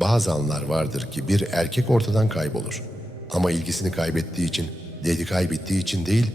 Bazı anlar vardır ki bir erkek ortadan kaybolur. Ama ilgisini kaybettiği için, Lady kaybettiği için değil,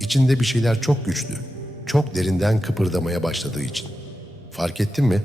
içinde bir şeyler çok güçlü, çok derinden kıpırdamaya başladığı için. Fark ettin mi?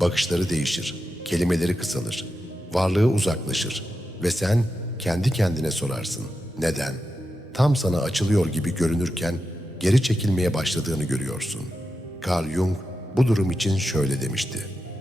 Bakışları değişir, kelimeleri kısalır, varlığı uzaklaşır ve sen kendi kendine sorarsın. Neden? Tam sana açılıyor gibi görünürken geri çekilmeye başladığını görüyorsun. Carl Jung bu durum için şöyle demişti.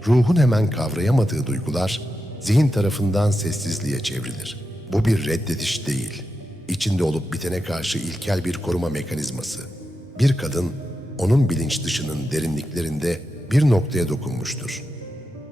Ruhun hemen kavrayamadığı duygular zihin tarafından sessizliğe çevrilir. Bu bir reddediş değil. İçinde olup bitene karşı ilkel bir koruma mekanizması. Bir kadın onun bilinç dışının derinliklerinde bir noktaya dokunmuştur.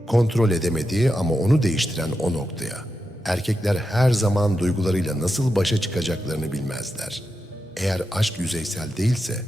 Kontrol edemediği ama onu değiştiren o noktaya. Erkekler her zaman duygularıyla nasıl başa çıkacaklarını bilmezler. Eğer aşk yüzeysel değilse,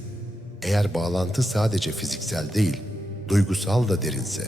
eğer bağlantı sadece fiziksel değil, duygusal da derinse,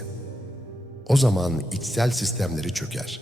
o zaman içsel sistemleri çöker.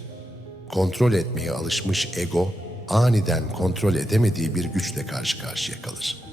Kontrol etmeye alışmış ego, aniden kontrol edemediği bir güçle karşı karşıya kalır.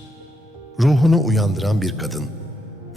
Ruhunu uyandıran bir kadın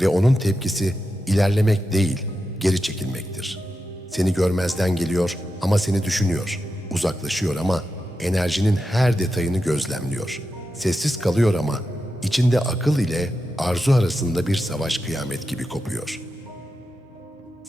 ve onun tepkisi ilerlemek değil, geri çekilmektir. Seni görmezden geliyor ama seni düşünüyor, uzaklaşıyor ama enerjinin her detayını gözlemliyor. Sessiz kalıyor ama içinde akıl ile arzu arasında bir savaş kıyamet gibi kopuyor.''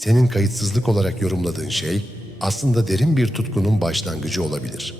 Senin kayıtsızlık olarak yorumladığın şey aslında derin bir tutkunun başlangıcı olabilir.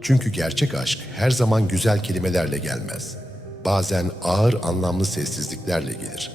Çünkü gerçek aşk her zaman güzel kelimelerle gelmez. Bazen ağır anlamlı sessizliklerle gelir.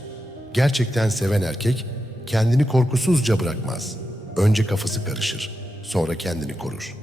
Gerçekten seven erkek kendini korkusuzca bırakmaz. Önce kafası karışır, sonra kendini korur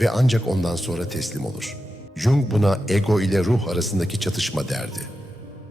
ve ancak ondan sonra teslim olur. Jung buna ego ile ruh arasındaki çatışma derdi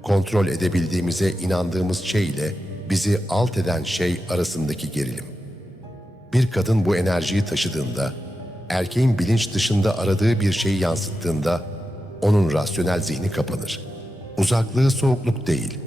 kontrol edebildiğimize inandığımız şey ile bizi alt eden şey arasındaki gerilim. Bir kadın bu enerjiyi taşıdığında, erkeğin bilinç dışında aradığı bir şeyi yansıttığında onun rasyonel zihni kapanır. Uzaklığı soğukluk değil,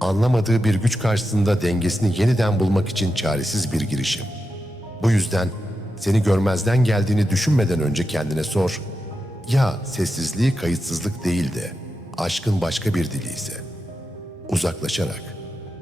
anlamadığı bir güç karşısında dengesini yeniden bulmak için çaresiz bir girişim. Bu yüzden seni görmezden geldiğini düşünmeden önce kendine sor. Ya sessizliği kayıtsızlık değil de aşkın başka bir dili ise? Uzaklaşarak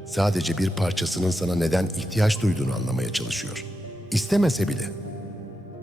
sadece bir parçasının sana neden ihtiyaç duyduğunu anlamaya çalışıyor. İstemese bile.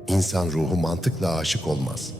İnsan ruhu mantıkla aşık olmaz.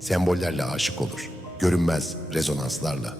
Sembollerle aşık olur. Görünmez rezonanslarla.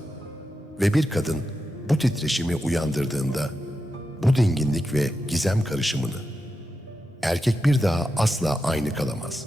Ve bir kadın bu titreşimi uyandırdığında bu dinginlik ve gizem karışımını erkek bir daha asla aynı kalamaz.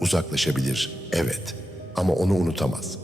Uzaklaşabilir, evet ama onu unutamaz.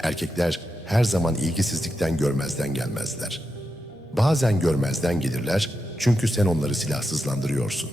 Erkekler her zaman ilgisizlikten görmezden gelmezler. Bazen görmezden gelirler çünkü sen onları silahsızlandırıyorsun.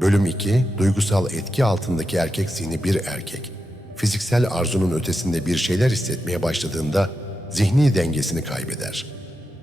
Bölüm 2, duygusal etki altındaki erkek zihni bir erkek. Fiziksel arzunun ötesinde bir şeyler hissetmeye başladığında zihni dengesini kaybeder.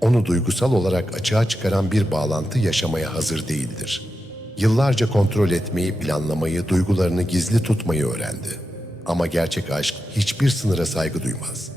Onu duygusal olarak açığa çıkaran bir bağlantı yaşamaya hazır değildir. Yıllarca kontrol etmeyi, planlamayı, duygularını gizli tutmayı öğrendi. Ama gerçek aşk hiçbir sınıra saygı duymaz.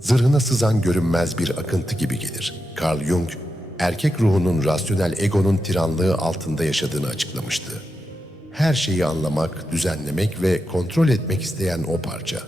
Zırhına sızan görünmez bir akıntı gibi gelir. Carl Jung, erkek ruhunun rasyonel egonun tiranlığı altında yaşadığını açıklamıştı. Her şeyi anlamak, düzenlemek ve kontrol etmek isteyen o parça.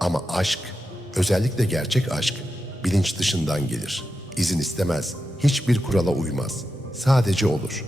Ama aşk, özellikle gerçek aşk, bilinç dışından gelir. İzin istemez, hiçbir kurala uymaz. Sadece olur.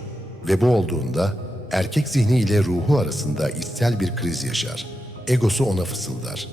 Ve bu olduğunda erkek zihni ile ruhu arasında içsel bir kriz yaşar. Egosu ona fısıldar.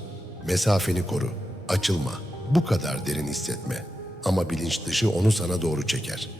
Mesafeni koru, açılma, bu kadar derin hissetme. Ama bilinç dışı onu sana doğru çeker.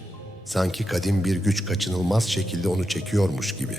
Sanki kadim bir güç kaçınılmaz şekilde onu çekiyormuş gibi.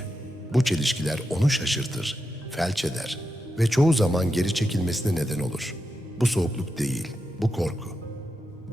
Bu çelişkiler onu şaşırtır, felç eder ve çoğu zaman geri çekilmesine neden olur. Bu soğukluk değil, bu korku.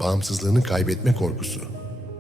Bağımsızlığını kaybetme korkusu,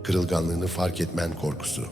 kırılganlığını fark etmen korkusu.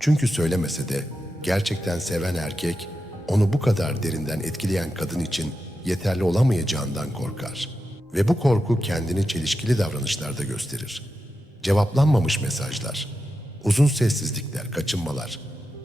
Çünkü söylemese de gerçekten seven erkek onu bu kadar derinden etkileyen kadın için yeterli olamayacağından korkar. Ve bu korku kendini çelişkili davranışlarda gösterir. Cevaplanmamış mesajlar, uzun sessizlikler, kaçınmalar.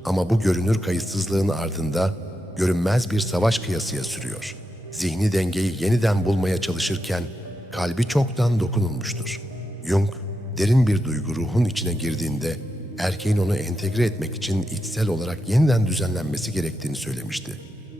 Ama bu görünür kayıtsızlığın ardında görünmez bir savaş kıyasıya sürüyor. Zihni dengeyi yeniden bulmaya çalışırken kalbi çoktan dokunulmuştur. Jung, derin bir duygu ruhun içine girdiğinde erkeğin onu entegre etmek için içsel olarak yeniden düzenlenmesi gerektiğini söylemişti.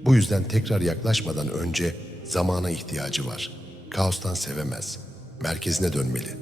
Bu yüzden tekrar yaklaşmadan önce zamana ihtiyacı var. Kaostan sevemez. Merkezine dönmeli.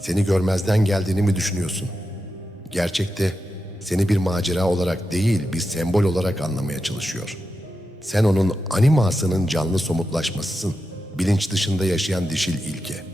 Seni görmezden geldiğini mi düşünüyorsun? Gerçekte seni bir macera olarak değil bir sembol olarak anlamaya çalışıyor. Sen onun animasının canlı somutlaşmasısın. Bilinç dışında yaşayan dişil ilke.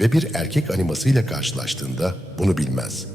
Ve bir erkek animasıyla karşılaştığında bunu bilmez.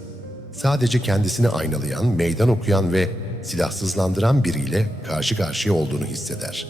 Sadece kendisini aynalayan, meydan okuyan ve silahsızlandıran biriyle karşı karşıya olduğunu hisseder.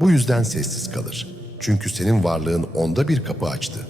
Bu yüzden sessiz kalır. Çünkü senin varlığın onda bir kapı açtı.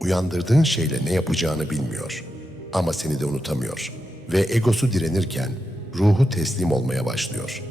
Uyandırdığın şeyle ne yapacağını bilmiyor. Ama seni de unutamıyor. Ve egosu direnirken ruhu teslim olmaya başlıyor.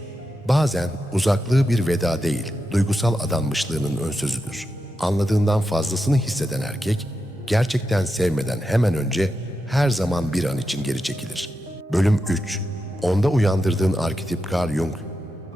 Bazen uzaklığı bir veda değil, duygusal adanmışlığının ön sözüdür. Anladığından fazlasını hisseden erkek, gerçekten sevmeden hemen önce her zaman bir an için geri çekilir. Bölüm 3 Onda uyandırdığın arketip Carl Jung,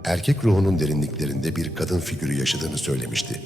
erkek ruhunun derinliklerinde bir kadın figürü yaşadığını söylemişti.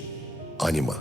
Anima.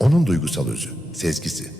Onun duygusal özü, sezgisi,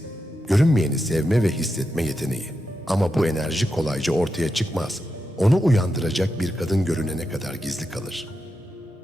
görünmeyeni sevme ve hissetme yeteneği. Ama bu enerji kolayca ortaya çıkmaz. Onu uyandıracak bir kadın görünene kadar gizli kalır.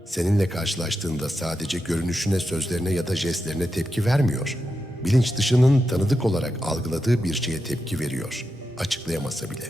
Seninle karşılaştığında sadece görünüşüne, sözlerine ya da jestlerine tepki vermiyor. Bilinç dışının tanıdık olarak algıladığı bir şeye tepki veriyor. Açıklayamasa bile.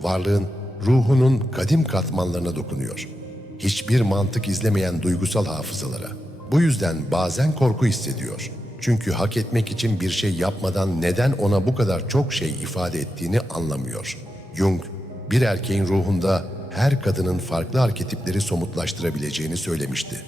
Varlığın, ruhunun kadim katmanlarına dokunuyor. Hiçbir mantık izlemeyen duygusal hafızalara. Bu yüzden bazen korku hissediyor. Çünkü hak etmek için bir şey yapmadan neden ona bu kadar çok şey ifade ettiğini anlamıyor. Jung, bir erkeğin ruhunda her kadının farklı arketipleri somutlaştırabileceğini söylemişti.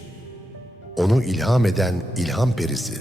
Onu ilham eden ilham perisi,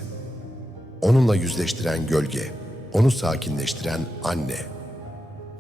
onunla yüzleştiren gölge, onu sakinleştiren anne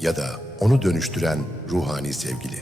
ya da onu dönüştüren ruhani sevgili.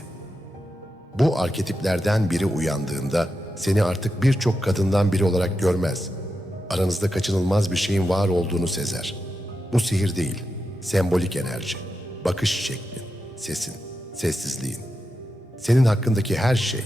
Bu arketiplerden biri uyandığında seni artık birçok kadından biri olarak görmez. Aranızda kaçınılmaz bir şeyin var olduğunu sezer. Bu sihir değil, sembolik enerji, bakış şeklin, sesin, sessizliğin. Senin hakkındaki her şey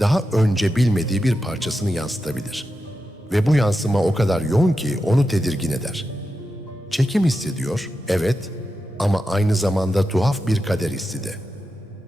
daha önce bilmediği bir parçasını yansıtabilir. Ve bu yansıma o kadar yoğun ki onu tedirgin eder. Çekim hissediyor, evet ama aynı zamanda tuhaf bir kader hissi de.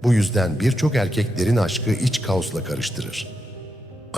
Bu yüzden birçok erkek derin aşkı iç kaosla karıştırır.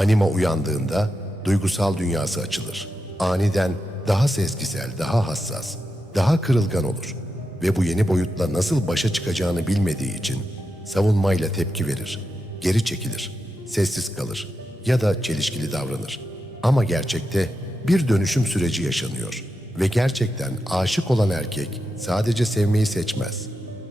Anima uyandığında duygusal dünyası açılır. Aniden daha sezgisel, daha hassas, daha kırılgan olur. Ve bu yeni boyutla nasıl başa çıkacağını bilmediği için savunmayla tepki verir, geri çekilir, sessiz kalır ya da çelişkili davranır. Ama gerçekte bir dönüşüm süreci yaşanıyor ve gerçekten aşık olan erkek sadece sevmeyi seçmez.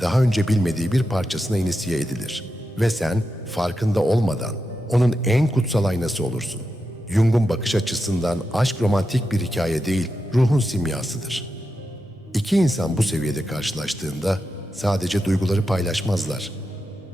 Daha önce bilmediği bir parçasına inisiye edilir ve sen farkında olmadan onun en kutsal aynası olursun. Jung'un bakış açısından aşk romantik bir hikaye değil, ruhun simyasıdır. İki insan bu seviyede karşılaştığında sadece duyguları paylaşmazlar.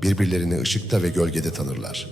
Birbirlerini ışıkta ve gölgede tanırlar.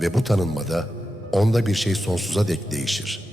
Ve bu tanınmada onda bir şey sonsuza dek değişir.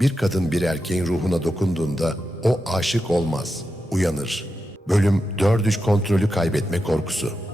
Bir kadın bir erkeğin ruhuna dokunduğunda o aşık olmaz, uyanır. Bölüm 4 kontrolü kaybetme korkusu.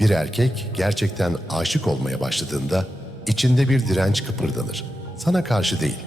Bir erkek gerçekten aşık olmaya başladığında içinde bir direnç kıpırdanır. Sana karşı değil,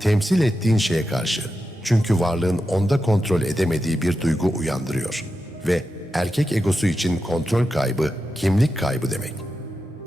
temsil ettiğin şeye karşı. Çünkü varlığın onda kontrol edemediği bir duygu uyandırıyor. Ve erkek egosu için kontrol kaybı, kimlik kaybı demek.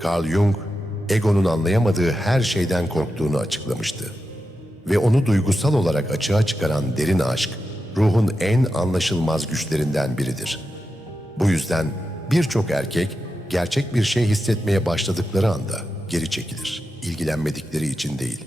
Carl Jung, egonun anlayamadığı her şeyden korktuğunu açıklamıştı. Ve onu duygusal olarak açığa çıkaran derin aşk, ruhun en anlaşılmaz güçlerinden biridir. Bu yüzden birçok erkek gerçek bir şey hissetmeye başladıkları anda geri çekilir. İlgilenmedikleri için değil.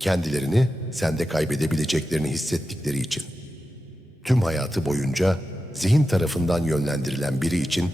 Kendilerini sende kaybedebileceklerini hissettikleri için. Tüm hayatı boyunca zihin tarafından yönlendirilen biri için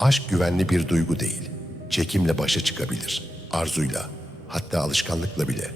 aşk güvenli bir duygu değil. Çekimle başa çıkabilir. Arzuyla, hatta alışkanlıkla bile.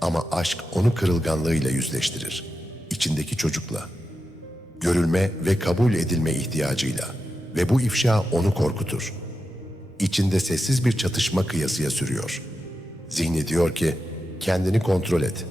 Ama aşk onu kırılganlığıyla yüzleştirir. İçindeki çocukla. Görülme ve kabul edilme ihtiyacıyla. Ve bu ifşa onu korkutur. İçinde sessiz bir çatışma kıyasıya sürüyor. Zihni diyor ki kendini kontrol et.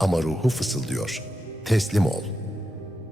Ama ruhu fısıldıyor. Teslim ol.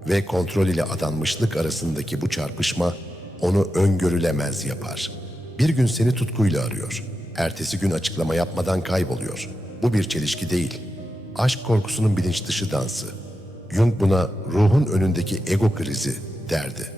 Ve kontrol ile adanmışlık arasındaki bu çarpışma onu öngörülemez yapar. Bir gün seni tutkuyla arıyor. Ertesi gün açıklama yapmadan kayboluyor. Bu bir çelişki değil. Aşk korkusunun bilinç dışı dansı. Jung buna ruhun önündeki ego krizi derdi.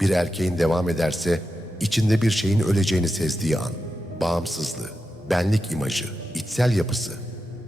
Bir erkeğin devam ederse içinde bir şeyin öleceğini sezdiği an, bağımsızlığı, benlik imajı, içsel yapısı.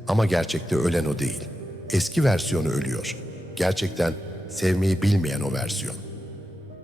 Ama gerçekte ölen o değil. Eski versiyonu ölüyor. Gerçekten sevmeyi bilmeyen o versiyon.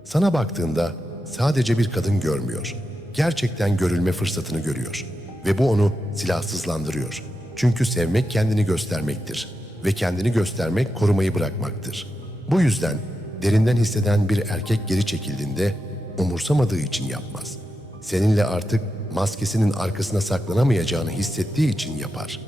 Sana baktığında sadece bir kadın görmüyor. Gerçekten görülme fırsatını görüyor. Ve bu onu silahsızlandırıyor. Çünkü sevmek kendini göstermektir. Ve kendini göstermek korumayı bırakmaktır. Bu yüzden derinden hisseden bir erkek geri çekildiğinde umursamadığı için yapmaz. Seninle artık maskesinin arkasına saklanamayacağını hissettiği için yapar.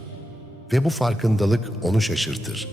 Ve bu farkındalık onu şaşırtır.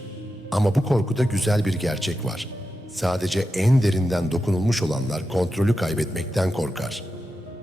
Ama bu korkuda güzel bir gerçek var. Sadece en derinden dokunulmuş olanlar kontrolü kaybetmekten korkar.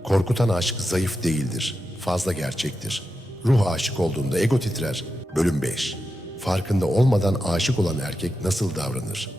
Korkutan aşk zayıf değildir, fazla gerçektir. Ruh aşık olduğunda ego titrer. Bölüm 5 Farkında olmadan aşık olan erkek nasıl davranır?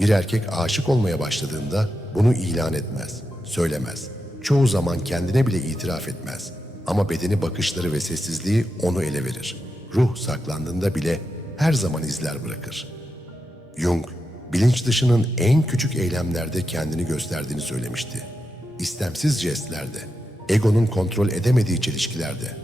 Bir erkek aşık olmaya başladığında bunu ilan etmez, söylemez. Çoğu zaman kendine bile itiraf etmez. Ama bedeni bakışları ve sessizliği onu ele verir. Ruh saklandığında bile her zaman izler bırakır. Jung, bilinç dışının en küçük eylemlerde kendini gösterdiğini söylemişti. İstemsiz jestlerde, egonun kontrol edemediği çelişkilerde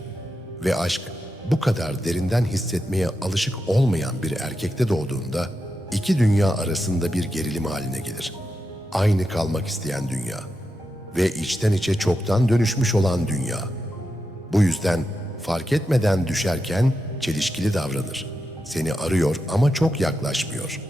ve aşk bu kadar derinden hissetmeye alışık olmayan bir erkekte doğduğunda iki dünya arasında bir gerilim haline gelir. Aynı kalmak isteyen dünya ve içten içe çoktan dönüşmüş olan dünya. Bu yüzden fark etmeden düşerken çelişkili davranır. Seni arıyor ama çok yaklaşmıyor.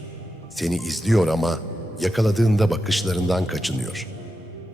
Seni izliyor ama yakaladığında bakışlarından kaçınıyor.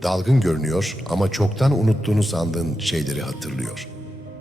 Dalgın görünüyor ama çoktan unuttuğunu sandığın şeyleri hatırlıyor.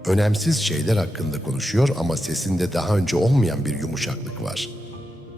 Önemsiz şeyler hakkında konuşuyor ama sesinde daha önce olmayan bir yumuşaklık var.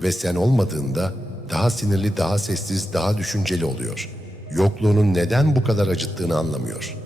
Ve sen olmadığında daha sinirli, daha sessiz, daha düşünceli oluyor. Yokluğunun neden bu kadar acıttığını anlamıyor.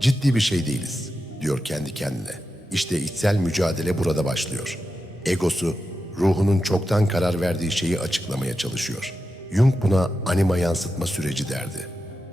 Ciddi bir şey değiliz, diyor kendi kendine. İşte içsel mücadele burada başlıyor. Egosu, ruhunun çoktan karar verdiği şeyi açıklamaya çalışıyor. Jung buna anima yansıtma süreci derdi.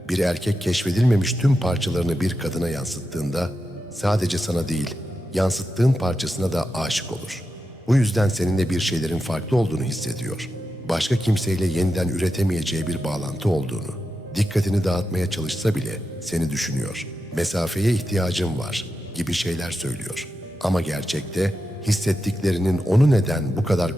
Bir erkek keşfedilmemiş tüm parçalarını bir kadına yansıttığında sadece sana değil, yansıttığın parçasına da aşık olur. Bu yüzden seninle bir şeylerin farklı olduğunu hissediyor. Başka kimseyle yeniden üretemeyeceği bir bağlantı olduğunu, dikkatini dağıtmaya çalışsa bile seni düşünüyor. Mesafeye ihtiyacım var gibi şeyler söylüyor. Ama gerçekte hissettiklerinin onu neden bu kadar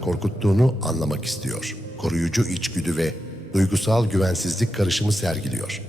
korkuttuğunu anlamak istiyor. Koruyucu içgüdü ve duygusal güvensizlik karışımı sergiliyor.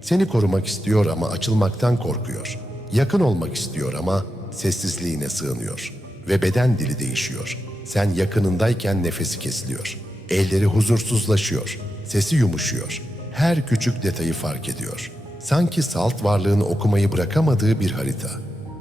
Seni korumak istiyor ama açılmaktan korkuyor. Yakın olmak istiyor ama sessizliğine sığınıyor. Ve beden dili değişiyor. Sen yakınındayken nefesi kesiliyor. Elleri huzursuzlaşıyor. Sesi yumuşuyor. Her küçük detayı fark ediyor. Sanki salt varlığını okumayı bırakamadığı bir harita.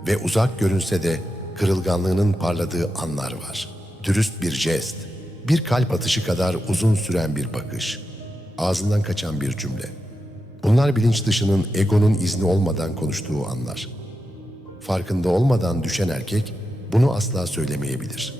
Ve uzak görünse de kırılganlığının parladığı anlar var. Dürüst bir jest, bir kalp atışı kadar uzun süren bir bakış, ağzından kaçan bir cümle. Bunlar bilinç dışının egonun izni olmadan konuştuğu anlar. Farkında olmadan düşen erkek bunu asla söylemeyebilir.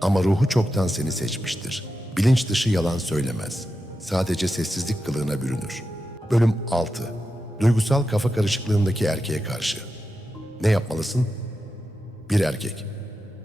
Ama ruhu çoktan seni seçmiştir. Bilinç dışı yalan söylemez. Sadece sessizlik kılığına bürünür. Bölüm 6 Duygusal kafa karışıklığındaki erkeğe karşı. Ne yapmalısın? Bir erkek.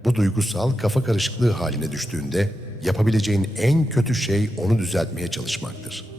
Bu duygusal kafa karışıklığı haline düştüğünde yapabileceğin en kötü şey onu düzeltmeye çalışmaktır.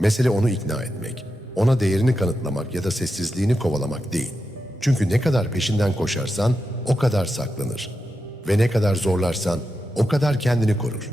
Mesele onu ikna etmek, ona değerini kanıtlamak ya da sessizliğini kovalamak değil. Çünkü ne kadar peşinden koşarsan o kadar saklanır. Ve ne kadar zorlarsan o kadar kendini korur.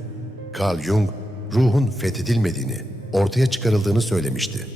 Carl Jung, ruhun fethedilmediğini, ortaya çıkarıldığını söylemişti.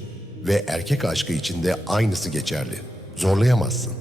Ve erkek aşkı içinde aynısı geçerli. Zorlayamazsın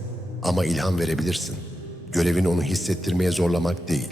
ama ilham verebilirsin. Görevin onu hissettirmeye zorlamak değil,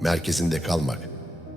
merkezinde kalmak.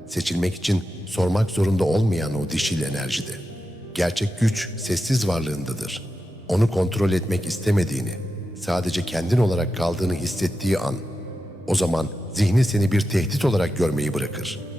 Seçilmek için sormak zorunda olmayan o dişil enerjide. Gerçek güç sessiz varlığındadır. Onu kontrol etmek istemediğini, sadece kendin olarak kaldığını hissettiği an, o zaman zihni seni bir tehdit olarak görmeyi bırakır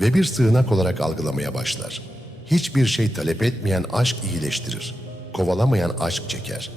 ve bir sığınak olarak algılamaya başlar. Hiçbir şey talep etmeyen aşk iyileştirir. Kovalamayan aşk çeker.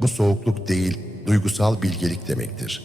Bu soğukluk değil, duygusal bilgelik demektir.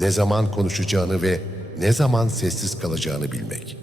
Ne zaman konuşacağını ve ne zaman sessiz kalacağını bilmek.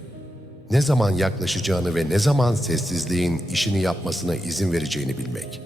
Ne zaman yaklaşacağını ve ne zaman sessizliğin işini yapmasına izin vereceğini bilmek.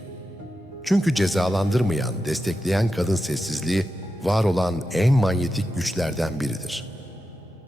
Çünkü cezalandırmayan, destekleyen kadın sessizliği var olan en manyetik güçlerden biridir.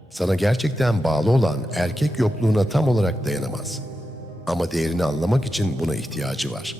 Sana gerçekten bağlı olan erkek yokluğuna tam olarak dayanamaz. Ama değerini anlamak için buna ihtiyacı var.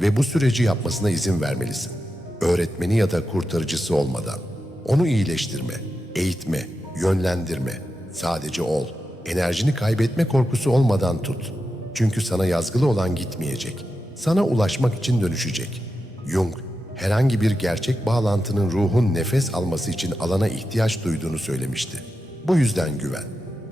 Ve bu süreci yapmasına izin vermelisin. Öğretmeni ya da kurtarıcısı olmadan. Onu iyileştirme, eğitme, yönlendirme. Sadece ol. Enerjini kaybetme korkusu olmadan tut. Çünkü sana yazgılı olan gitmeyecek. Sana ulaşmak için dönüşecek. Jung, herhangi bir gerçek bağlantının ruhun nefes alması için alana ihtiyaç duyduğunu söylemişti. Bu yüzden güven,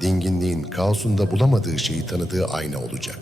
dinginliğin kaosunda bulamadığı şeyi tanıdığı ayna olacak.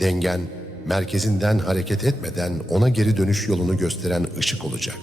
Dengen, merkezinden hareket etmeden ona geri dönüş yolunu gösteren ışık olacak.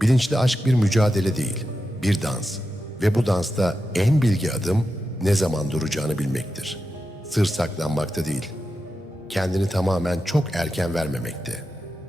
Bilinçli aşk bir mücadele değil, bir dans ve bu dansta en bilgi adım ne zaman duracağını bilmektir. Sır saklanmakta değil, kendini tamamen çok erken vermemekte.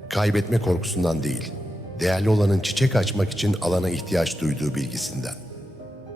Kaybetme korkusundan değil, değerli olanın çiçek açmak için alana ihtiyaç duyduğu bilgisinden.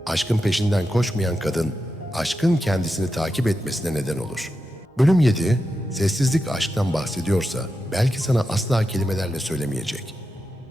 Aşkın peşinden koşmayan kadın, aşkın kendisini takip etmesine neden olur. Bölüm 7, sessizlik aşktan bahsediyorsa belki sana asla kelimelerle söylemeyecek.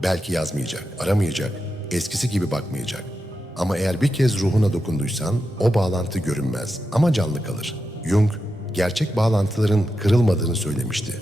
Belki yazmayacak, aramayacak, eskisi gibi bakmayacak. Ama eğer bir kez ruhuna dokunduysan o bağlantı görünmez ama canlı kalır. Jung, gerçek bağlantıların kırılmadığını söylemişti.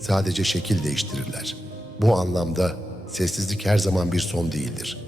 Sadece şekil değiştirirler. Bu anlamda sessizlik her zaman bir son değildir.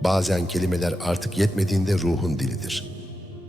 Bazen kelimeler artık yetmediğinde ruhun dilidir.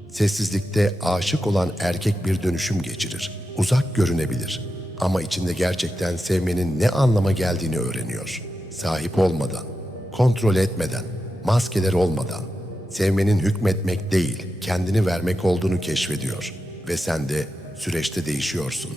Sessizlikte aşık olan erkek bir dönüşüm geçirir. Uzak görünebilir ama içinde gerçekten sevmenin ne anlama geldiğini öğreniyor. Sahip olmadan, kontrol etmeden, maskeler olmadan, sevmenin hükmetmek değil, kendini vermek olduğunu keşfediyor ve sen de süreçte değişiyorsun.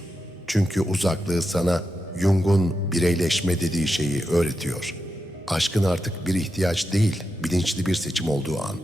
Çünkü uzaklığı sana Jung'un bireyleşme dediği şeyi öğretiyor. Aşkın artık bir ihtiyaç değil, bilinçli bir seçim olduğu an.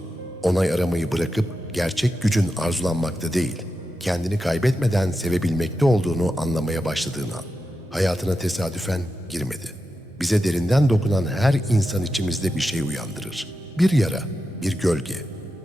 Onay aramayı bırakıp gerçek gücün arzulanmakta değil, kendini kaybetmeden sevebilmekte olduğunu anlamaya başladığın an. Hayatına tesadüfen girmedi. Bize derinden dokunan her insan içimizde bir şey uyandırır. Bir yara, bir gölge,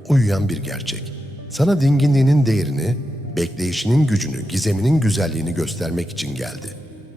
uyuyan bir gerçek. Sana dinginliğinin değerini, bekleyişinin gücünü, gizeminin güzelliğini göstermek için geldi.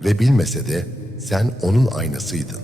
Ve bilmese de sen onun aynasıydın.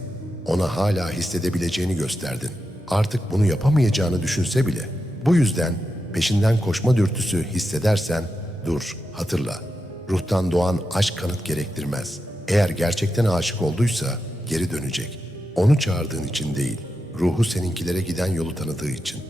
Ona hala hissedebileceğini gösterdin. Artık bunu yapamayacağını düşünse bile. Bu yüzden peşinden koşma dürtüsü hissedersen dur, hatırla. Ruhtan doğan aşk kanıt gerektirmez. Eğer gerçekten aşık olduysa geri dönecek. Onu çağırdığın için değil, ruhu seninkilere giden yolu tanıdığı için.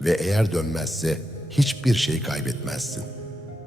Ve eğer dönmezse hiçbir şey kaybetmezsin.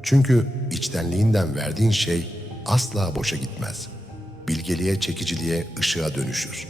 Çünkü içtenliğinden verdiğin şey asla boşa gitmez. Bilgeliğe, çekiciliğe, ışığa dönüşür.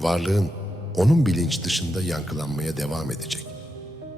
Varlığın onun bilinç dışında yankılanmaya devam edecek.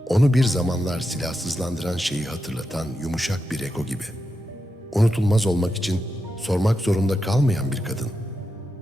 Onu bir zamanlar silahsızlandıran şeyi hatırlatan yumuşak bir eko gibi. Unutulmaz olmak için sormak zorunda kalmayan bir kadın.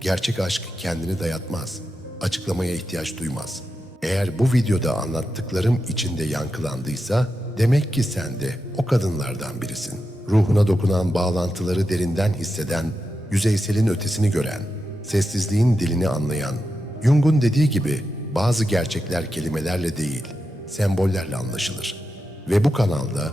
Gerçek aşk kendini dayatmaz, açıklamaya ihtiyaç duymaz. Eğer bu videoda anlattıklarım içinde yankılandıysa demek ki sen de o kadınlardan birisin. Ruhuna dokunan bağlantıları derinden hisseden, yüzeyselin ötesini gören, sessizliğin dilini anlayan, Jung'un dediği gibi bazı gerçekler kelimelerle değil, sembollerle anlaşılır. Ve bu kanalda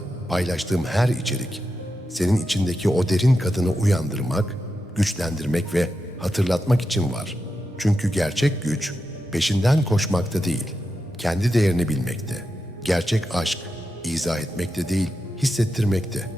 paylaştığım her içerik senin içindeki o derin kadını uyandırmak, güçlendirmek ve hatırlatmak için var. Çünkü gerçek güç peşinden koşmakta değil, kendi değerini bilmekte. Gerçek aşk izah etmekte değil, hissettirmekte.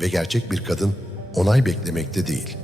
Ve gerçek bir kadın onay beklemekte değil,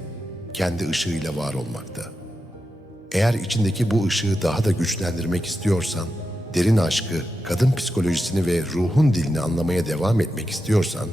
kendi ışığıyla var olmakta. Eğer içindeki bu ışığı daha da güçlendirmek istiyorsan, derin aşkı, kadın psikolojisini ve ruhun dilini anlamaya devam etmek istiyorsan,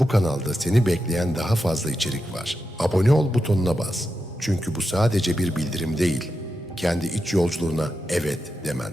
bu kanalda seni bekleyen daha fazla içerik var. Abone ol butonuna bas. Çünkü bu sadece bir bildirim değil, kendi iç yolculuğuna evet demen.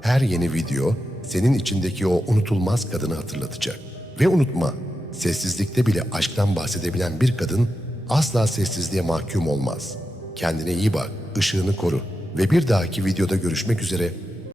Her yeni video senin içindeki o unutulmaz kadını hatırlatacak. Ve unutma, sessizlikte bile aşktan bahsedebilen bir kadın asla sessizliğe mahkum olmaz. Kendine iyi bak, ışığını koru ve bir dahaki videoda görüşmek üzere